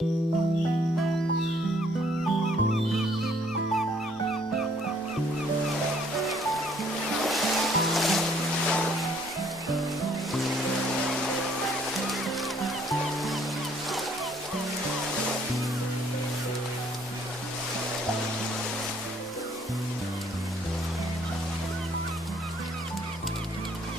Vapurda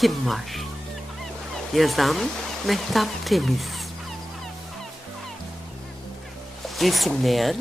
kim var? Yazan Mehtap Temiz Resimleyen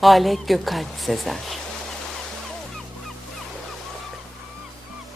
Hale Gökalp Sezer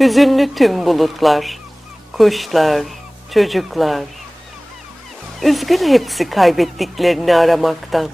Hüzünlü tüm bulutlar, kuşlar, çocuklar. Üzgün hepsi kaybettiklerini aramaktan.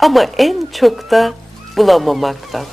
Ama en çok da bulamamaktan.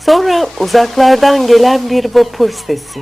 Sonra uzaklardan gelen bir vapur sesi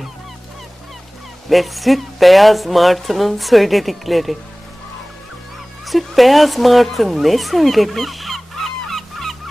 ve süt beyaz martının söyledikleri. Süt beyaz martı ne söylemiş?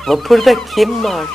Vapurda kim var?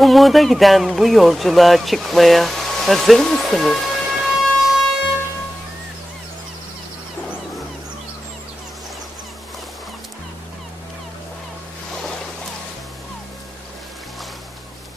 Umuda giden bu yolculuğa çıkmaya hazır mısınız?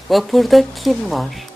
Vapurda kim var?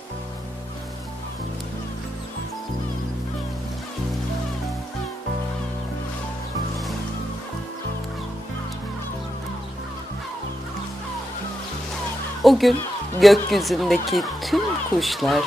O gün gökyüzündeki tüm kuşlar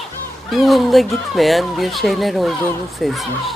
yolunda gitmeyen bir şeyler olduğunu sezmiş.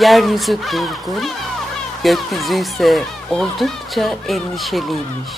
Yeryüzü durgun, gökyüzü ise oldukça endişeliymiş.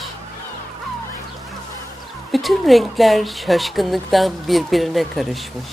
Bütün renkler şaşkınlıktan birbirine karışmış.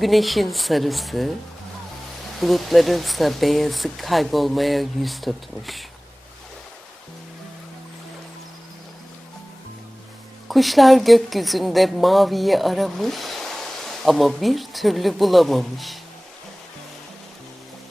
Güneşin sarısı, bulutların ise beyazı kaybolmaya yüz tutmuş. Kuşlar gökyüzünde maviyi aramış ama bir türlü bulamamış.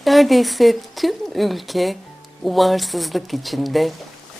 Neredeyse tüm ülke umarsızlık içinde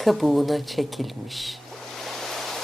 kabuğuna çekilmiş.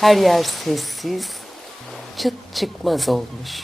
Her yer sessiz, çıt çıkmaz olmuş.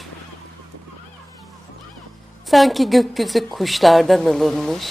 Sanki gökyüzü kuşlardan alınmış,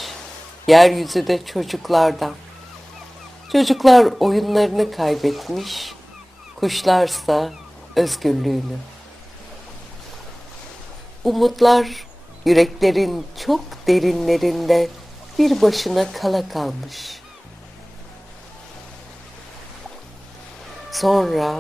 yeryüzü de çocuklardan. Çocuklar oyunlarını kaybetmiş, kuşlarsa özgürlüğünü. Umutlar yüreklerin çok derinlerinde bir başına kala kalmış. Sonra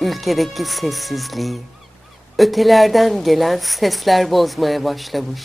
ülkedeki sessizliği, ötelerden gelen sesler bozmaya başlamış.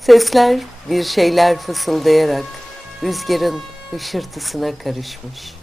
Sesler bir şeyler fısıldayarak rüzgarın hışırtısına karışmış.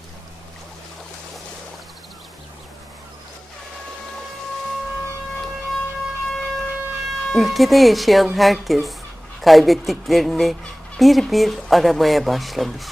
Ülkede yaşayan herkes kaybettiklerini bir bir aramaya başlamış.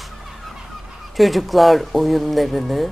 Çocuklar oyunlarını,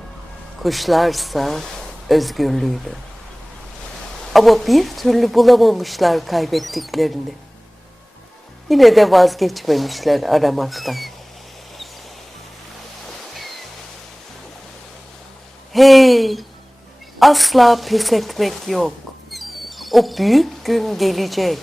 kuşlarsa özgürlüğünü. Ama bir türlü bulamamışlar kaybettiklerini. Yine de vazgeçmemişler aramaktan. Hey! Asla pes etmek yok. O büyük gün gelecek.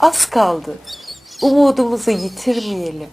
Az kaldı. Umudumuzu yitirmeyelim.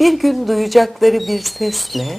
Bir gün duyacakları bir sesle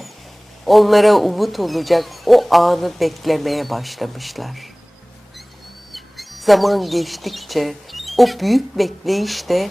onlara umut olacak o anı beklemeye başlamışlar. Zaman geçtikçe o büyük bekleyiş de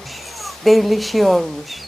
devleşiyormuş.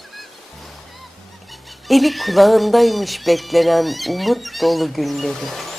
Eli kulağındaymış beklenen umut dolu günleri.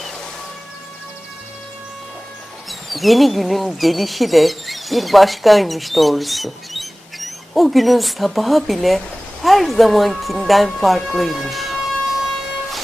Yeni günün gelişi de bir başkaymış doğrusu. O günün sabahı bile her zamankinden farklıymış.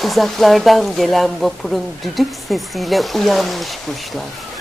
Uzaklardan gelen vapurun düdük sesiyle uyanmış kuşlar.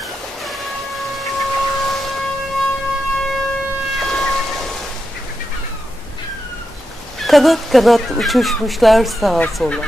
Kanat kanat uçuşmuşlar sağa sola.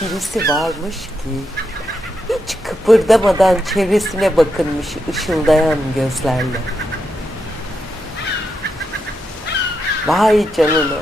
Birisi varmış ki hiç kıpırdamadan çevresine bakınmış ışıldayan gözlerle. Vay canına.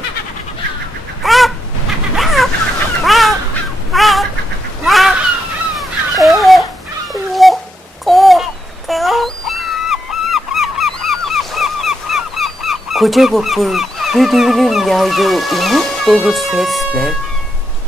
Koca vapur düdüğünün yaydığı umut dolu sesle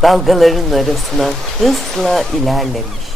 dalgaların arasına hızla ilerlemiş.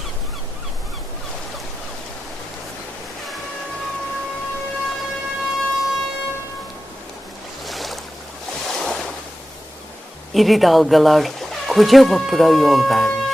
İri dalgalar koca vapura yol vermiş.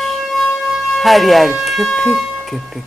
Her yer köpük köpük.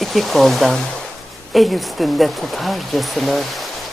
İki koldan el üstünde tutarcasına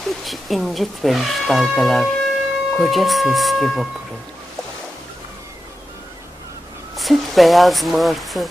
hiç incitmemiş dalgalar koca sesli vapuru. Süt beyaz martı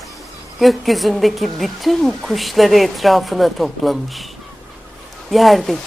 gökyüzündeki bütün kuşları etrafına toplamış. Yerdeki,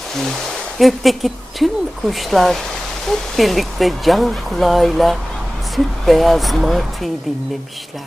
gökteki tüm kuşlar hep birlikte can kulağıyla süt beyaz martıyı dinlemişler.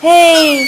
Hey,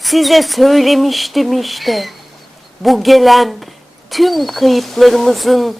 size söylemiştim işte. Bu gelen tüm kayıplarımızın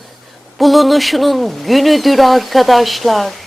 bulunuşunun günüdür arkadaşlar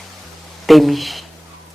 demiş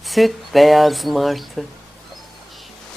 süt beyaz martı.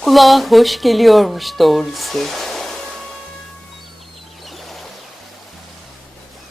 Kulağa hoş geliyormuş doğrusu.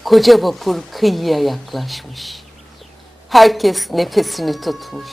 Koca vapur kıyıya yaklaşmış. Herkes nefesini tutmuş.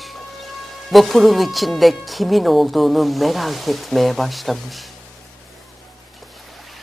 Vapurun içinde kimin olduğunu merak etmeye başlamış.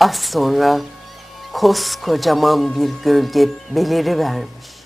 Az sonra koskocaman bir gölge beliri vermiş.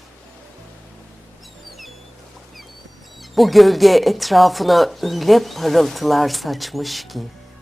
Bu gölge etrafına öyle parıltılar saçmış ki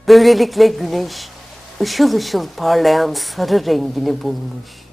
böylelikle güneş ışıl ışıl parlayan sarı rengini bulmuş.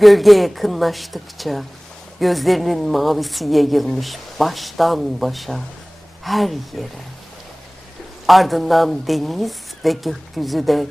Gölge yakınlaştıkça gözlerinin mavisi yayılmış baştan başa her yere. Ardından deniz ve gökyüzü de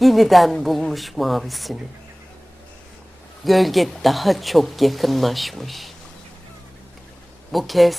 yeniden bulmuş mavisini. Gölge daha çok yakınlaşmış. Bu kez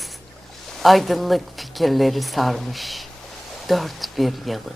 aydınlık fikirleri sarmış dört bir yanı.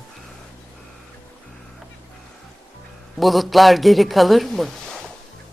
Bulutlar geri kalır mı?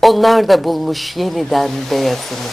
Onlar da bulmuş yeniden beyazını.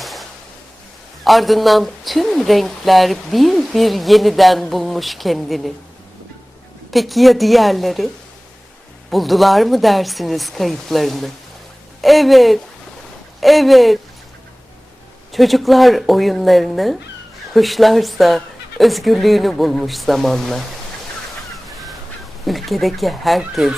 Ardından tüm renkler bir bir yeniden bulmuş kendini. Peki ya diğerleri? Buldular mı dersiniz kayıplarını? Evet, evet. Çocuklar oyunlarını, kuşlarsa özgürlüğünü bulmuş zamanla. Ülkedeki herkes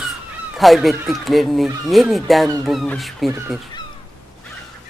kaybettiklerini yeniden bulmuş bir bir.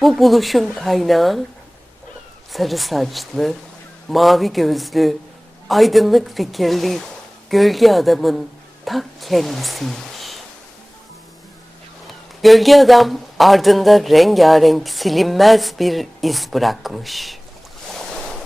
Bu buluşun kaynağı sarı saçlı, mavi gözlü, aydınlık fikirli gölge adamın ta kendisiymiş. Gölge adam ardında rengarenk silinmez bir iz bırakmış.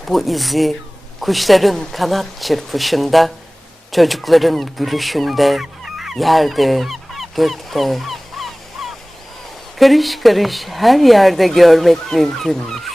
Bu izi kuşların kanat çırpışında, çocukların gülüşünde, yerde, gökte, karış karış her yerde görmek mümkünmüş.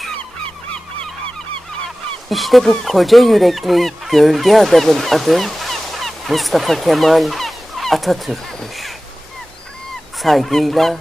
İşte bu koca yürekli gölge adamın adı Mustafa Kemal Atatürk'müş. Saygıyla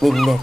minnet.